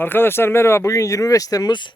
Arkadaşlar merhaba. Bugün 25 Temmuz.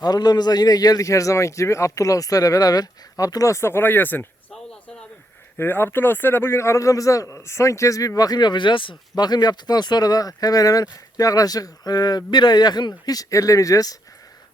Aralığımıza yine geldik her zamanki gibi Abdullah Usta ile beraber. Abdullah Usta kolay gelsin. Sağ ol Hasan abim. Ee, Abdullah Usta ile bugün aralığımıza son kez bir bakım yapacağız. Bakım yaptıktan sonra da hemen hemen yaklaşık e, bir aya yakın hiç ellemeyeceğiz.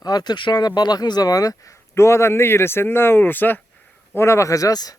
Artık şu anda balakım zamanı. Doğadan ne gelirse ne olursa ona bakacağız.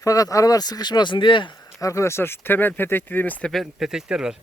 Fakat aralar sıkışmasın diye arkadaşlar şu temel petek dediğimiz tepe, petekler var.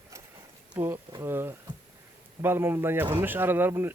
Bu e, bal mumundan yapılmış. Aralar bunu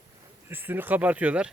üstünü kabartıyorlar.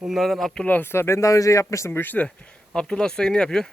Bunlardan Abdullah Usta. Ben daha önce yapmıştım bu işi de. Abdullah Usta yine yapıyor.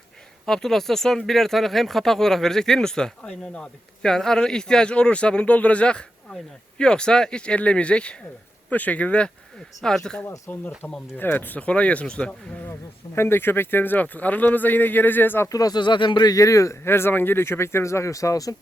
Abdullah Usta son birer tane hem kapak olarak verecek değil mi usta? Aynen abi. Yani arının ihtiyacı olursa bunu dolduracak. Aynen. Yoksa hiç ellemeyecek. Evet. Bu şekilde Eksik Artık- varsa onları tamamlıyor. evet usta kolay gelsin usta. Allah razı olsun. Hem de köpeklerimize baktık. Aralığımızda yine geleceğiz. Abdullah Usta zaten buraya geliyor. Her zaman geliyor. Köpeklerimize bakıyor sağ olsun.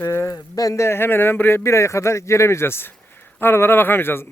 Ee, ben de hemen hemen buraya bir aya kadar gelemeyeceğiz. Aralara bakamayacağız.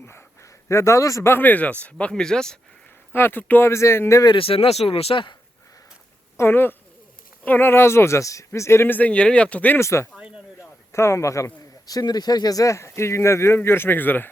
Ya daha doğrusu bakmayacağız. Bakmayacağız. Artık doğa bize ne verirse nasıl olursa onu ona razı olacağız. Biz elimizden geleni yaptık değil mi usta? Aynen öyle abi. Tamam bakalım. Şimdilik herkese iyi günler diliyorum. Görüşmek üzere.